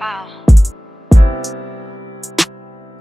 เปล่า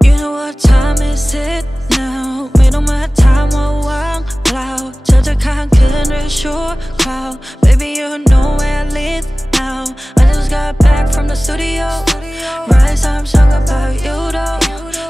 You know what time is it now ไม่ต้องมาถามว่าว่างเปล่าเธอจะค้างคืนหรือชั่วคราว Baby you know where I live now I just got back from the studio Write some song about you though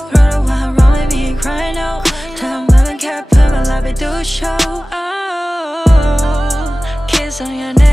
เพราะระหว่างเราไม่มีใคร know ทำมาเป็นแค่เพื่อนเวลาไปดู show oh kiss on your neck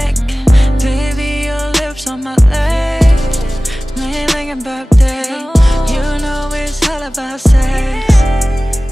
singing birthday. You know it's all about sex.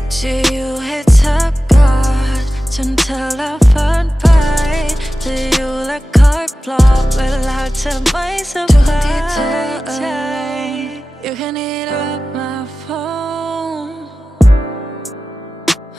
To 지유해탁 전탈라 fun fight Do you like card block Will I tell my surprise You can eat up my phone.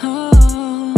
Oh.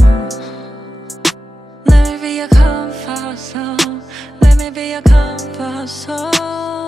Let me be your comfort zone. Let me be your comfort zone.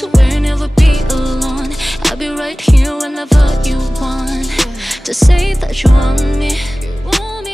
so we'll never be alone. I'll be right here whenever you want. To say that you want me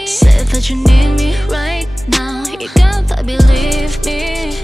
Say that you need me right now. You gotta believe me.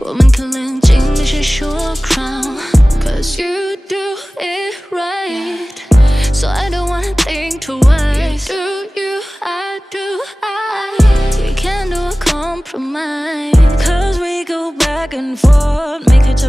我们可能经历些 sure crown. Cause you do it right.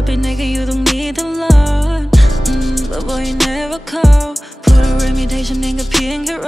Stupid nigga, you don't need a lot mm, But boy, you never call. Put a remediation, nigga, P and get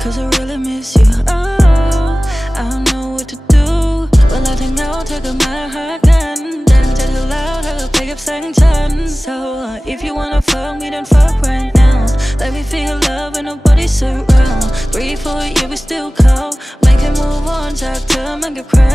Cause I really miss you, oh. I don't know what to do Well, I think I'll take a my heart gun Then tell her loud, I'll pick up sanction So, uh, if you wanna fuck me, then fuck right now. Let me feel love when nobody's around Three, four, yeah, we still call. Make it move on, talk to him and get crazy.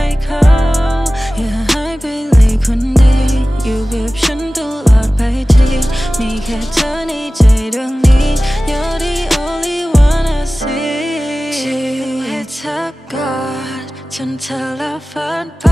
แค่เธอในใจดวงนี้ You're the only one I see ชีวิตให้เธอกอดจนเธอละฝันไป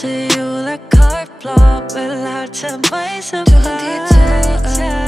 จะอยู่และคอยปลอบเวลาเธอไม่สบายทุกที่เธอ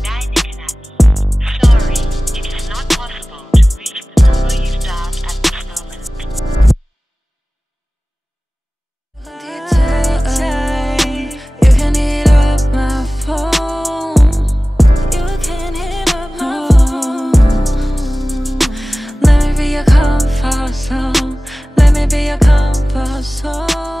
your comfort zone